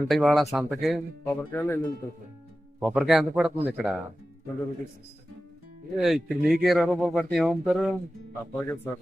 పంట ఇవాళ సంతకి కొబ్బరికాయలు సార్. కొబ్బరికాయ ఎంత పడుతుంది ఇక్కడ? ట్వంటీ రూపీస్ ఇక్కడ నీకు ఇరవై రూపాయలు పడితే ఏమమ్ముతారు తప్పదు సార్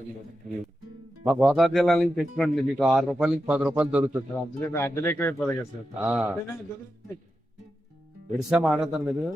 మా గోదావరి జిల్లా నుంచి తెచ్చుకోండి మీకు ఆరు రూపాయలు నుంచి పది రూపాయలు దొరుకుతుంది అందులో ఎక్కువ అయిపోతాయి కదా సార్. విడిసా మాట్లాడతారు మీరు?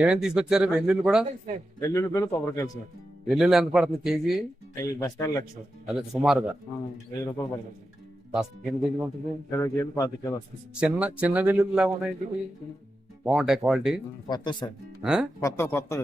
ఏమేమి తీసుకొచ్చారు? వెల్లుల్లి కూడా? వెల్లుల్లి పిల్లలు కొబ్బరికాయలు సార్. వెల్లుల్లి ఎంత పడుతుంది కేజీ? బస్తాలు లక్ష అదే సుమారుగా. వెయ్యి రూపాయలు పడుతుంది. ఎన్ని కేజీలు ఉంటుంది? ఇరవై కేజీలు వస్తుంది చిన్న చిన్న వెల్లుల్లి లాగా ఉన్నాయి. బాగుంటాయి క్వాలిటీ? కొత్త సార్? కొత్త కొత్త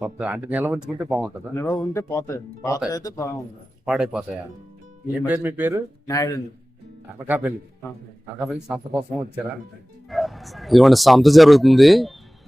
కొత్త అంటే నిల్వ ఉంచుకుంటే బాగుంటుందా? నిల్వ ఉంటే పోతాయి. పాత పోతాయి. అయితే బాగుంది పాడైపోతాయా? ఏం పేరు మీ పేరు? నాయుడు అనకాపల్లి. అనకాపల్లి సంత కోసం వచ్చారా? ఇదిగోండి సంత జరుగుతుంది.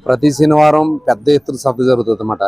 ప్రతి శనివారం పెద్ద ఎత్తున సంత జరుగుతుంది అన్నమాట.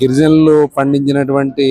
గిరిజనులు పండించినటువంటి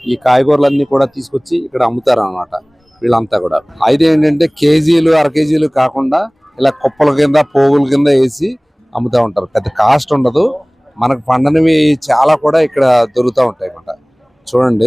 ఈ కాయగూరలన్నీ కూడా తీసుకొచ్చి ఇక్కడ అమ్ముతారు అనమాట వీళ్ళంతా కూడా. అయితే ఏంటంటే కేజీలు అర కేజీలు కాకుండా ఇలా కుప్పల కింద పోగుల కింద వేసి అమ్ముతూ ఉంటారు. పెద్ద కాస్ట్ ఉండదు. మనకు పండనివి చాలా కూడా ఇక్కడ దొరుకుతూ ఉంటాయి అన్నమాట. చూడండి.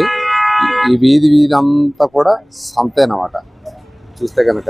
ఈ- వీధి వీధి అంతా కూడా సంతే అన్నమాట. చూస్తే కనుక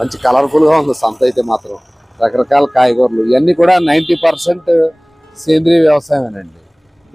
మంచి కలర్ఫుల్గా ఉంది సంత అయితే మాత్రం. రకరకాల కాయగూరలు. ఇవన్నీ కూడా నైంటీ పర్సెంట్ సేంద్రియ వ్యవసాయమేనండి.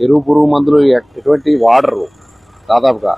ఎరువు పురుగు మందులు ఎటువంటి వాడరు. దాదాపుగా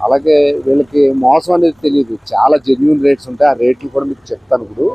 అలాగే వీళ్ళకి మోసం అనేది తెలియదు చాలా జెన్యున్ రేట్స్ ఉంటాయి. ఆ రేట్లు కూడా మీకు చెప్తాను ఇప్పుడు.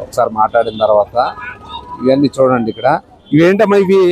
ఒకసారి మాట్లాడిన తర్వాత ఇవన్నీ చూడండి ఇక్కడ. ఇవేంటమ్మా ఇవి?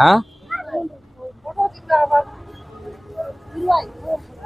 ఆ?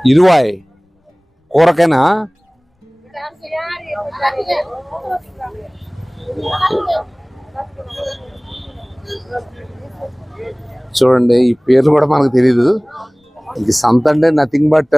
ఇరువాయి. కూరకైనా? చూడండి ఈ పేర్లు కూడా మనకు తెలియదు ఇది సంత అంటే నథింగ్ బట్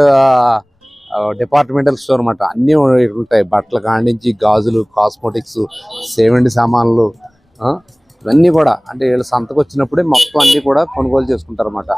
డిపార్ట్మెంటల్ స్టోర్ అన్నమాట. అన్నీ ఉంటాయి. బట్టల కాడించి గాజులు కాస్మెటిక్స్ సేవెండి సామాన్లు ఇవన్నీ కూడా. అంటే వీళ్ళు సంతకు వచ్చినప్పుడే మొత్తం అన్ని కూడా కొనుగోలు చేసుకుంటారు అనమాట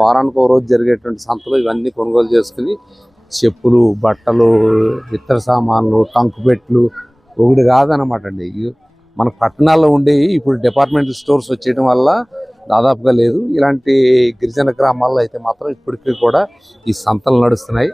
వారానికి ఒక రోజు జరిగేటువంటి సంతలో ఇవన్నీ కొనుగోలు చేసుకుని చెప్పులు బట్టలు ఇతర సామాన్లు టంకుపెట్లు ఒకటి కాదనమాట అండి. ఇవి మన పట్టణాల్లో ఉండేవి. ఇప్పుడు డిపార్ట్మెంటల్ స్టోర్స్ వచ్చేయడం వల్ల దాదాపుగా లేదు. ఇలాంటి గిరిజన గ్రామాల్లో అయితే మాత్రం ఇప్పటికీ కూడా ఈ సంతలు నడుస్తున్నాయి.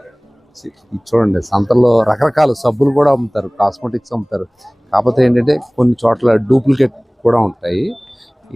చూడండి సంతల్లో రకరకాల సబ్బులు కూడా అమ్ముతారు కాస్మెటిక్స్ అమ్ముతారు. కాకపోతే ఏంటంటే కొన్ని చోట్ల డూప్లికేట్ కూడా ఉంటాయి.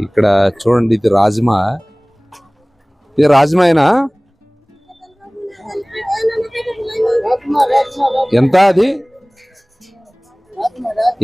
ఇక్కడ చూడండి ఇది రాజ్మా. ఇది రాజ్మాయినా ఎంత అది?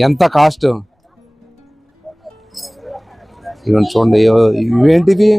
ఎంత కాస్ట్? ఇవన్నీ చూడండి. ఇవేంటివి?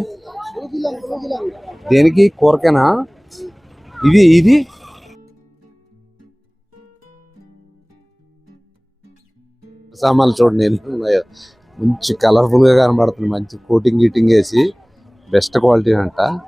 దేనికి? కూరకేనా? ఇది ఇది? సామాన్లు చూడండి ఉన్నాయో. మంచి కలర్ఫుల్గా కనబడుతుంది. మంచి కోటింగ్ గీటింగ్ వేసి బెస్ట్ క్వాలిటీ అంట.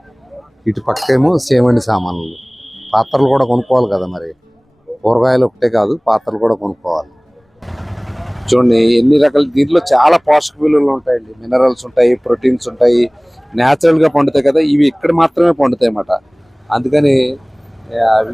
ఇటు పక్కేమో సేమ్ అండి సామాన్లు. పాత్రలు కూడా కొనుక్కోవాలి కదా మరి. కూరగాయలు ఒకటే కాదు పాత్రలు కూడా కొనుక్కోవాలి. చూడండి ఎన్ని రకాల దీంట్లో చాలా పోషక విలువలు ఉంటాయండి. మినరల్స్ ఉంటాయి ప్రోటీన్స్ ఉంటాయి న్యాచురల్గా పండుతాయి కదా. ఇవి ఇక్కడ మాత్రమే పండుతాయి అన్నమాట. అందుకని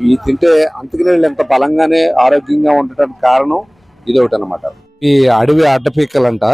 ఇవి తింటే అందుకనే వీళ్ళు ఎంత బలంగానే ఆరోగ్యంగా ఉండటానికి కారణం ఇది ఒకటి అనమాట ఈ అడవి అడ్డపిక్కలంట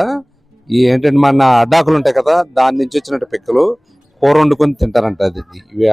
ఈ ఏంటంటే మన అడ్డాకులు ఉంటాయి కదా దాని నుంచి వచ్చినట్టు పిక్కలు కూర వండుకొని తింటారంట అది. ఇవి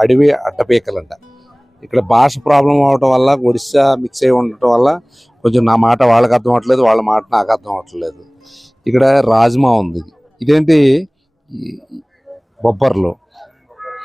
అడవి అడ్డపీకలంట ఇక్కడ భాష ప్రాబ్లం అవడం వల్ల ఒడిశా మిక్స్ అయి ఉండటం వల్ల కొంచెం నా మాట వాళ్ళకి అర్థం అవ్వట్లేదు వాళ్ళ మాట నాకు అర్థం అవ్వట్లేదు. ఇక్కడ రాజ్మా ఉంది. ఇదేంటి? బొబ్బర్లు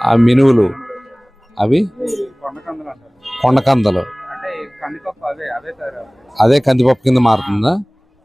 ఆ మినువులు అవి కొండకందలు. అదే కందిపప్పు కింద మారుతుందా?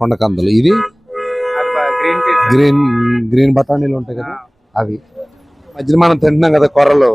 కొండకందలు. ఇది గ్రీన్ గ్రీన్ గ్రీన్ బఠానీలు ఉంటాయి కదా అవి. మధ్యన మనం తింటున్నాం కదా కొర్రలు.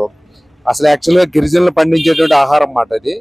అసలు యాక్చువల్గా గిరిజనులు పండించేటువంటి ఆహారం మాట ఇది.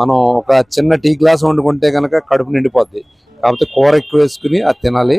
మనం ఒక చిన్న టీ గ్లాస్ వండుకుంటే కనుక కడుపు నిండిపోద్ది. కాకపోతే కూర ఎక్కువ వేసుకుని అది తినాలి.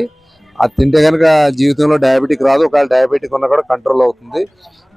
అది తింటే కనుక జీవితంలో డయాబెటిక్ రాదు. ఒకవేళ డయాబెటిక్ ఉన్నా కూడా కంట్రోల్ అవుతుంది.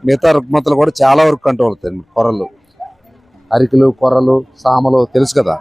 మిగతా రుగ్మతలు కూడా చాలా వరకు కంట్రోల్ అవుతాయి కొరలు అరికలు కొరలు సామలు తెలుసు కదా.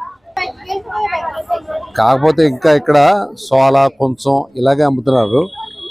కాకపోతే ఇంకా ఇక్కడ సోల కొంచెం ఇలాగే అమ్ముతున్నారు.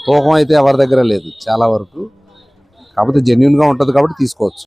తూకం అయితే ఎవరి దగ్గర లేదు. చాలా వరకు. కాకపోతే జెన్యున్గా ఉంటుంది కాబట్టి తీసుకోవచ్చు.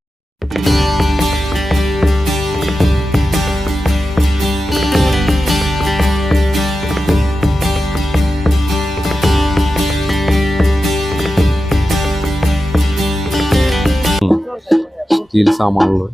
స్టీల్ సామాన్లు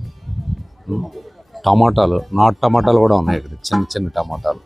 టమాటాలు నాటు టమాటాలు కూడా ఉన్నాయి ఇక్కడ చిన్న చిన్న టమాటాలు.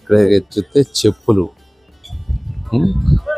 ఇక్కడ చూస్తే చెప్పులు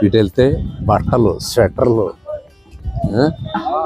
ఇటు వెళ్తే బట్టలు స్వెటర్లు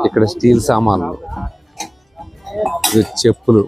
ఇక్కడ స్టీల్ సామాన్లు చెప్పులు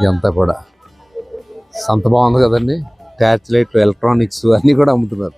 ఇదంతా కూడా. సంత బాగుంది కదండి. ట్యాచ్ లైట్ ఎలక్ట్రానిక్స్ అన్నీ కూడా అమ్ముతున్నారు.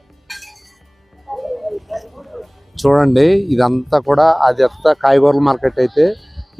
చూడండి ఇదంతా కూడా అది అంతా కాయగూరల మార్కెట్ అయితే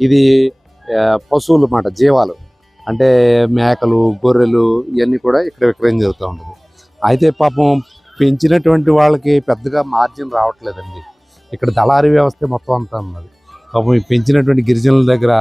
ఇది పశువులు మాట జీవాలు. అంటే మేకలు గొర్రెలు ఇవన్నీ కూడా ఇక్కడ విక్రయం జరుగుతూ ఉంటుంది. అయితే పాపం పెంచినటువంటి వాళ్ళకి పెద్దగా మార్జిన్ రావట్లేదండి. ఇక్కడ దళారీ వ్యవస్థ మొత్తం అంతా ఉన్నది. పాపం పెంచినటువంటి గిరిజనుల దగ్గర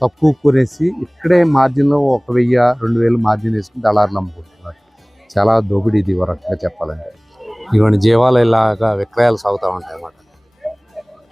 తక్కువ కొనేసి ఇక్కడే మార్జిన్లో ఒక వెయ్యి రెండు వేలు మార్జిన్ వేసుకుని దళారులు అమ్ముకుంటున్నారు. చాలా దోపిడీ ఇది వరకుగా చెప్పాలంటే. ఇవన్నీ జీవాలు ఇలాగా విక్రయాలు సాగుతూ ఉంటాయి అన్నమాట.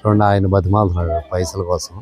చూడండి ఆయన బతిమాలుతున్నాడు పైసల కోసం.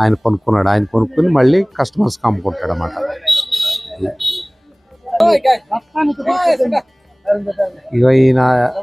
ఆయన కొనుక్కున్నాడు. ఆయన కొనుక్కుని మళ్ళీ కస్టమర్స్కి అమ్ముకుంటాడు అన్నమాట. ఇక ఈయన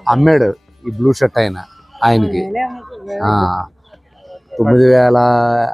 అమ్మాడు ఈ బ్లూ షర్ట్ ఆయన ఆయనకి. తొమ్మిది వేల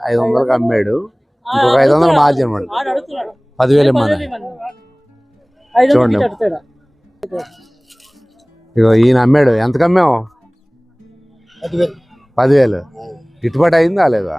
ఐదు వందలకి అమ్మాడు. ఇంకొక ఐదు వందలు మార్జిన్ ఇవ్వండి. పదివేలు ఇమ్మని. చూడండి. ఇగో ఈయన అమ్మాడు. ఎంతకు అమ్మావు పదివేలు. గిట్టుబాటు అయిందా లేదా?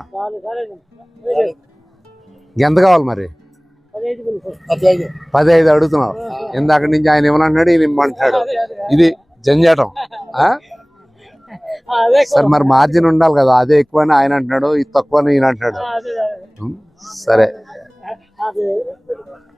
ఎంత కావాలి మరి? పది ఐదు అడుగుతున్నావు. ఇందాక నుంచి ఆయన ఇవ్వనంటున్నాడు ఈయన ఇమ్మంటున్నాడు. ఇది జంజాటం. ఆ? సరే మరి మార్జిన్ ఉండాలి కదా. అదే ఎక్కువ అని ఆయన అంటున్నాడు ఇది తక్కువ అని ఈయన అంటున్నాడు. సరే.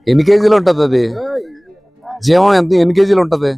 ఎన్ని కేజీలు ఉంటుంది అది? జీవం ఎంత? ఎన్ని కేజీలు ఉంటుంది?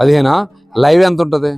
పదిహేనా? లైవ్ ఎంత ఉంటుంది?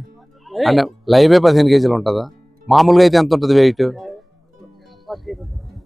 అంటే లైవే పదిహేను కేజీలు ఉంటుందా? మామూలుగా అయితే ఎంత ఉంటుంది వెయిట్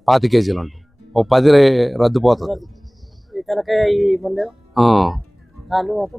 పాతి కేజీలు ఉంటుంది. ఓ పది రే- రద్దుపోతుంది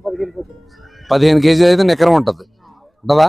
పదిహేను పోతుంది పదిహేను కేజీలు అయితే నికరం ఉంటుంది. ఉంటుందా?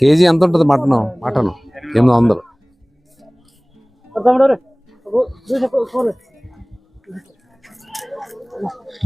కేజీ ఎంత ఉంటుంది మటన్? మటన్. ఎనిమిది వందలు.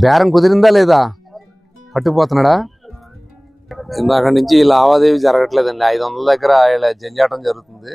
బేరం కుదిరిందా లేదా? పట్టుకుపోతున్నాడా? ఇందాక నుంచి ఈ లావాదేవీ జరగట్లేదండి. ఐదు వందల దగ్గర ఇలా జంజాటం జరుగుతుంది.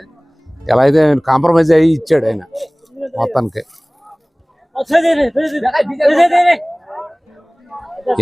ఎలా అయితే కాంప్రమైజ్ అయ్యి ఇచ్చాడు ఆయన మొత్తానికి.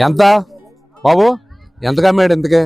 ఎంత? బాబు ఎంత కమ్మాడు ఇంతకే?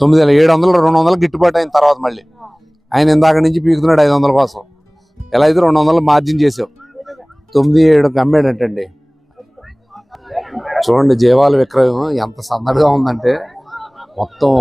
తొమ్మిది వేల ఏడు వందలు రెండు వందలు గిట్టుబాటు అయిన తర్వాత మళ్ళీ. ఆయన ఇందాక నుంచి పీకుతున్నాడు ఐదు వందల కోసం. ఎలా అయితే రెండు వందలు మార్జిన్ చేసావు? తొమ్మిది ఏడు అమ్మాడంటండి చూడండి జీవాల విక్రయం ఎంత సందడిగా ఉందంటే మొత్తం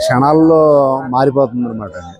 క్షణాల్లో మారిపోతుంది అనమాట వీళ్ళు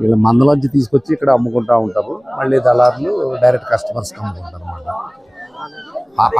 వీళ్ళ మందలోంచి తీసుకొచ్చి ఇక్కడ అమ్ముకుంటా ఉంటారు. మళ్ళీ దళారులు డైరెక్ట్ కస్టమర్స్కి అమ్ముకుంటారు అనమాట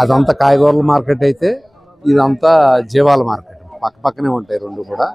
అదంతా కాయగూరల మార్కెట్ అయితే ఇదంతా జీవాల మార్కెట్. పక్క పక్కనే ఉంటాయి రెండు కూడా.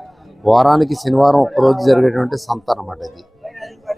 వారానికి శనివారం ఒక్కరోజు జరిగేటువంటి సంత అనమాట ఇది.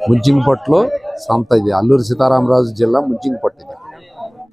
ముంచింగిపట్టులో సంత ఇది. అల్లూరి సీతారామరాజు జిల్లా ముంచింగిపట్టు ఇది.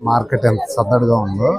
మార్కెట్ ఎంత సందడిగా ఉందో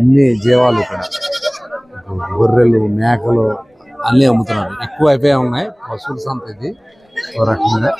అన్ని జీవాలు ఇక్కడ. గొర్రెలు మేకలు అన్నీ అమ్ముతున్నారు. ఎక్కువ అయిపోయి ఉన్నాయి. పశువుల సంత ఇది. ఓ రకంగా.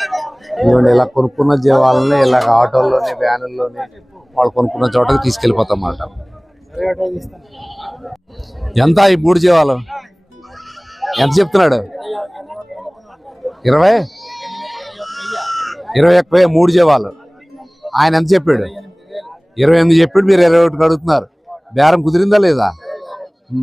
ఇదిగోండి ఇలా కొనుక్కున్న జీవాలని ఇలాగ ఆటోల్లోని వ్యానుల్లోని వాళ్ళు కొనుక్కున్న చోటకి తీసుకెళ్ళిపోతాం అన్నమాట ఎంత ఈ మూడు జీవాలు? ఎంత చెప్తున్నాడు? ఇరవై? ఇరవై ఒక్క మూడు జీవాలు. ఆయన ఎంత చెప్పాడు? ఇరవై ఎనిమిది చెప్పాడు. మీరు ఇరవై ఒకటికి అడుగుతున్నారు. బేరం కుదిరిందా లేదా?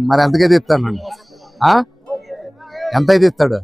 మరి ఎంతకైతే ఇస్తానండి ఆ? ఎంత అయితే ఇస్తాడు?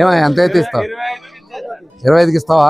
ఏమో ఎంత అయితే ఇస్తావు? ఇరవై ఐదుకి ఇస్తావా?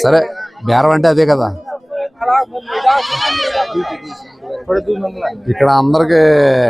సరే బేరం అంటే అదే కదా. ఇక్కడ అందరికి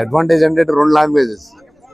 అడ్వాంటేజ్ అంటే రెండు లాంగ్వేజెస్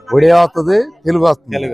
ఒడియా వస్తుంది తెలుగు వస్తుంది.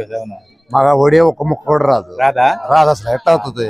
మాకు ఒడియా ఒక్క ముక్క కూడా రాదు. రాదా? రాదు అసలు ఎట్లా అవుతుంది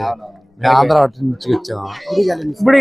మేము ఆంధ్ర అటు నుంచి వచ్చాము ఇప్పుడు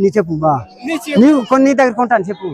నీ చెప్పు బా నీవు కొన్ని దగ్గర కొంటాను చెప్పు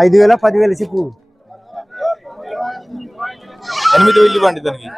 ఐదు వేల పదివేలు చెప్పు ఎనిమిది వేలు ఇవ్వండి దానికి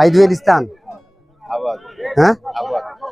ఐదు వేలు ఇస్తాను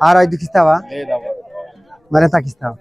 ఆరు ఐదుకి ఇస్తావా మరి తక్కువ ఇస్తావా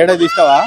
ఏడాది ఇస్తావా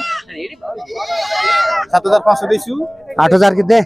সাত হাজার পাঁচশো দিছু আট হাজার কি দে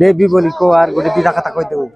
দেবি বলি কো আর গোটে দুই টাকা তাকাই দেবো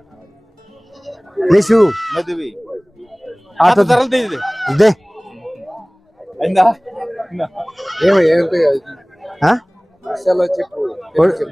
ఇదే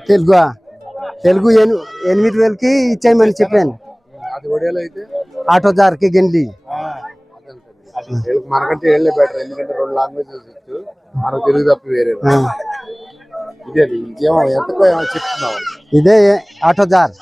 తెలుగు తెలుగు ఎనిమిది వేలకి ఇచ్చేయమని చెప్పాను అది ఆటో జార్కి గెండి బెటర్ ఎందుకంటే రెండు తెలుగు ఇదే ఇంకేమో ఇదే ఆటో జార్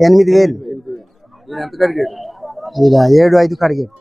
ఎనిమిది వేలు ఇది ఏడు ఐదు కడిగాడు.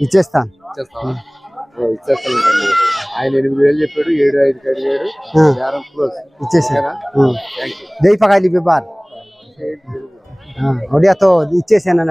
ఇచ్చేస్తాను. ఆయన ఎనిమిది వేలు చెప్పాడు ఏడు ఐదు ఇచ్చేసాను. పగాలి బిబార్ ఒడియాతో ఇచ్చేసాను?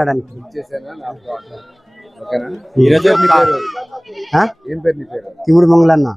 ఏం పేరు నీ పేరు? కిముడు మంగళన్న.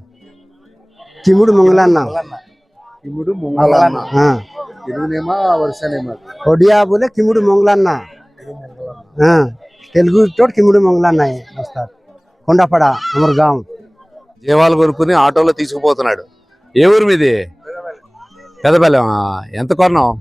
కిముడు మంగళన్న. తిమ్ముడు ముంగలన్న. తెలుగునేమా వర్షనేమా ఒడియా బోలే కిముడు మంగళన్న. ఆ, తెలుగు తోటి కిముడు మంగళన్న వస్తారు. కొండపడ అమర్ గాం జీవాలు కొనుక్కుని ఆటోలో తీసుకుపోతున్నాడు. ఏ ఊరు మీది? పెదబెల్లం ఎంత కొన్నావు?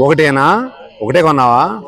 ఒకటేనా? ఒకటే కొన్నావా?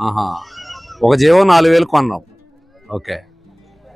ఆహా. ఒక జీవం నాలుగు వేలు కొన్నావు. ఓకే.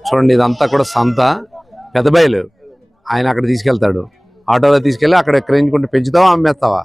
చూడండి ఇదంతా కూడా సంత. పెదబయలు. ఆయన అక్కడ తీసుకెళ్తాడు. ఆటోలో తీసుకెళ్ళి అక్కడ ఎక్కడించుకుంటే పెంచుతావా అమ్మేస్తావా?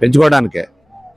పెంచుకోవడానికే.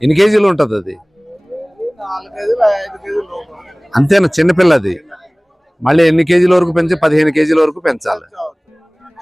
ఎన్ని కేజీలు ఉంటుంది అది? అంతేనా చిన్నపిల్ల అది మళ్ళీ ఎన్ని కేజీల వరకు పెంచి? పదిహేను కేజీల వరకు పెంచాలి.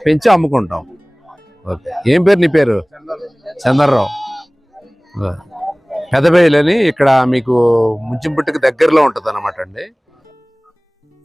పెంచి అమ్ముకుంటాం. ఓకే. ఏం పేరు నీ పేరు? చంద్రరావు. పెదబేయులని ఇక్కడ మీకు ముంచింపుట్టుకు దగ్గరలో ఉంటుంది అనమాట అండి.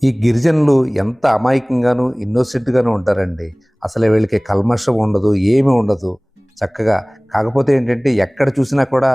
ఈ గిరిజనులు ఎంత అమాయకంగాను ఇన్నోసెంట్గాను ఉంటారండి. అసలు వీళ్ళకి కల్మషం ఉండదు ఏమీ ఉండదు. చక్కగా కాకపోతే ఏంటంటే ఎక్కడ చూసినా కూడా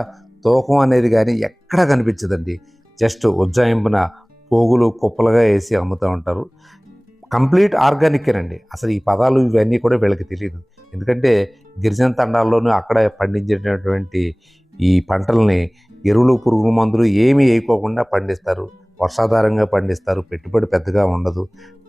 తూకం అనేది కానీ ఎక్కడ కనిపించదండి. జస్ట్ ఉజ్జాయింపున పోగులు కుప్పలుగా వేసి అమ్ముతూ ఉంటారు. కంప్లీట్ ఆర్గానికేనండి అసలు ఈ పదాలు ఇవన్నీ కూడా వీళ్ళకి తెలియదు ఎందుకంటే గిరిజన తండాల్లోనూ అక్కడ పండించేటటువంటి ఈ పంటల్ని ఎరువులు పురుగు మందులు ఏమీ వేయకోకుండా పండిస్తారు. వర్షాధారంగా పండిస్తారు పెట్టుబడి పెద్దగా ఉండదు.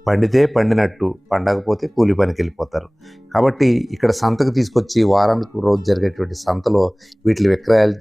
పండితే పండినట్టు పండకపోతే కూలి పనికి వెళ్ళిపోతారు. కాబట్టి ఇక్కడ సంతకు తీసుకొచ్చి వారానికి రోజు జరిగేటువంటి సంతలో వీటి విక్రయాలు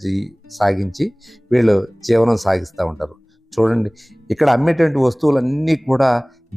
సాగించి వీళ్ళు జీవనం సాగిస్తూ ఉంటారు. చూడండి ఇక్కడ అమ్మేటువంటి వస్తువులన్నీ కూడా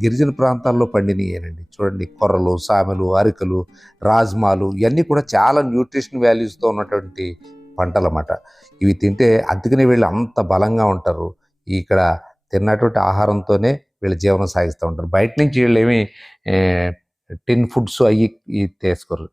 గిరిజన ప్రాంతాల్లో పండినయేనండి. చూడండి కొర్రలు సామెలు అరికలు రాజ్మాలు ఇవన్నీ కూడా చాలా న్యూట్రిషన్ వాల్యూస్తో ఉన్నటువంటి పంటలు అన్నమాట ఇవి తింటే అందుకనే వీళ్ళు అంత బలంగా ఉంటారు. ఇక్కడ తిన్నటువంటి ఆహారంతోనే వీళ్ళు జీవనం సాగిస్తూ ఉంటారు. బయట నుంచి వీళ్ళు ఏమి టిన్ ఫుడ్స్ అవి తీసుకోరు.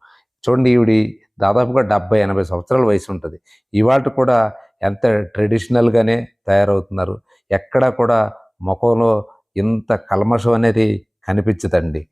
చూడండి ఈవిడ దాదాపుగా డెబ్బై ఎనభై సంవత్సరాల వయసు ఉంటుంది. ఇవాళ కూడా ఎంత ట్రెడిషనల్గానే తయారవుతున్నారు. ఎక్కడా కూడా ముఖంలో ఇంత కల్మషం అనేది కనిపించదండి.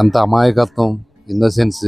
ఎంత అమాయకత్వం ఇన్నోసెన్స్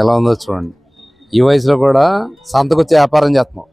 ఎలా ఉందో చూడండి. ఈ వయసులో కూడా సంతకొచ్చి వ్యాపారం చేస్తున్నావు.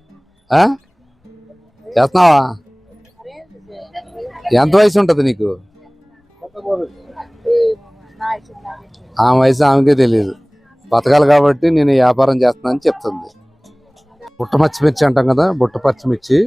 చేస్తున్నావా? ఎంత వయసు ఉంటుంది నీకు? ఆ వయసు ఆమెకే తెలియదు బతకాలి కాబట్టి నేను వ్యాపారం చేస్తున్నానని చెప్తుంది. బుట్ట పచ్చిమిర్చి అంటాం కదా బుట్ట పచ్చిమిర్చి.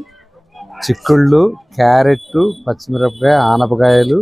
చిక్కుళ్ళు క్యారెట్ పచ్చిమిరపకాయ ఆనపకాయలు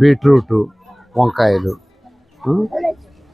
బీట్రూటు వంకాయలు.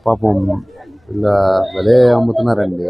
పాపం ఇలా భలే అమ్ముతున్నారండి.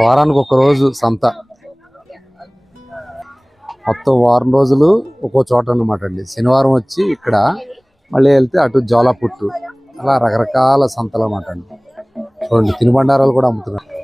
వారానికి ఒక రోజు సంత. మొత్తం వారం రోజులు ఒక్కో చోట అనమాట అండి. శనివారం వచ్చి ఇక్కడ మళ్ళీ వెళ్తే అటు జోలాపుట్టు. అలా రకరకాల సంతలు అన్నమాట అండి. చూడండి తినుబండారాలు కూడా అమ్ముతున్నారు.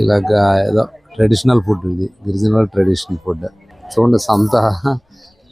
ఇలాగా ఏదో ట్రెడిషనల్ ఫుడ్ ఇది గిరిజనల్ ట్రెడిషనల్ ఫుడ్ చూడండి సంత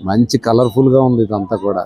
మంచి కలర్ఫుల్గా ఉంది ఇదంతా కూడా.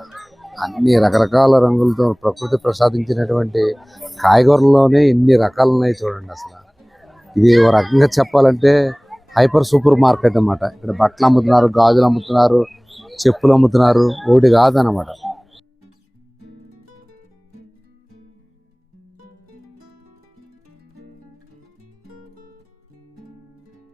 అన్ని రకరకాల రంగులతో ప్రకృతి ప్రసాదించినటువంటి కాయగూరల్లోనే ఎన్ని రకాలు ఉన్నాయి చూడండి అసలు. ఇది ఓ రకంగా చెప్పాలంటే హైపర్ సూపర్ మార్కెట్ అన్నమాట. ఇక్కడ బట్టలు అమ్ముతున్నారు గాజులు అమ్ముతున్నారు చెప్పులు అమ్ముతున్నారు ఒకటి కాదనమాట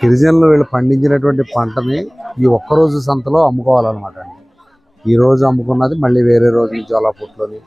గిరిజనులు వీళ్ళు పండించినటువంటి పంటని ఈ ఒక్కరోజు సంతలో అమ్ముకోవాలన్నమాట అండి. ఈ రోజు అమ్ముకున్నది మళ్ళీ వేరే రోజు జోలాపుట్లోని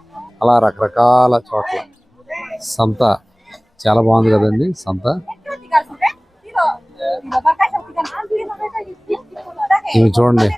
అలా రకరకాల చోట్ల. సంత చాలా బాగుంది కదండి సంత. ఇవి చూడండి.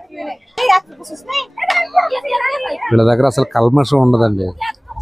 వీళ్ళ దగ్గర అసలు కల్మషం ఉండదండి.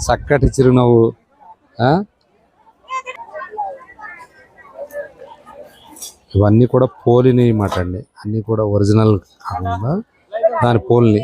చక్కటి చిరునవ్వు ఇవన్నీ కూడా పోలిని మాట అండి. అన్నీ కూడా ఒరిజినల్ కాకుండా దాని పోల్ని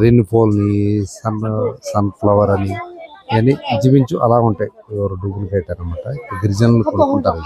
రెన్ పోల్ని సన్ సన్ఫ్లవర్ అని ఇవన్నీ ఇంచుమించు అలా ఉంటాయి. ఎవరు డూప్లికేట్ అనమాట గిరిజనులు కొనుక్కుంటారు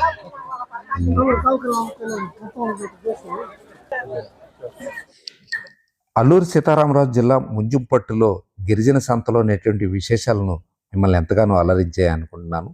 అల్లూరు అల్లూరి సీతారామరాజు జిల్లా ముంజుంపట్టులో గిరిజన సంతలో ఉన్నటువంటి విశేషాలను మిమ్మల్ని ఎంతగానో అలరించాయి అనుకుంటున్నాను.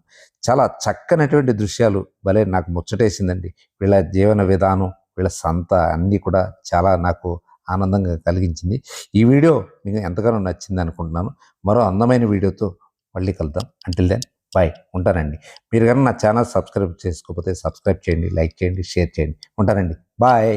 చాలా చక్కనటువంటి దృశ్యాలు భలే నాకు ముచ్చటేసిందండి. వీళ్ళ జీవన విధానం వీళ్ళ సంత అన్నీ కూడా చాలా నాకు ఆనందంగా కలిగించింది. ఈ వీడియో మీకు ఎంతగానో నచ్చింది అనుకుంటున్నాను. మరో అందమైన వీడియోతో మళ్ళీ కలుద్దాం. అంటిల్ దెన్ బాయ్ ఉంటానండి. మీరు కనుక నా ఛానల్ సబ్స్క్రైబ్ చేసుకోకపోతే సబ్స్క్రైబ్ చేయండి లైక్ చేయండి షేర్ చేయండి. ఉంటానండి. బాయ్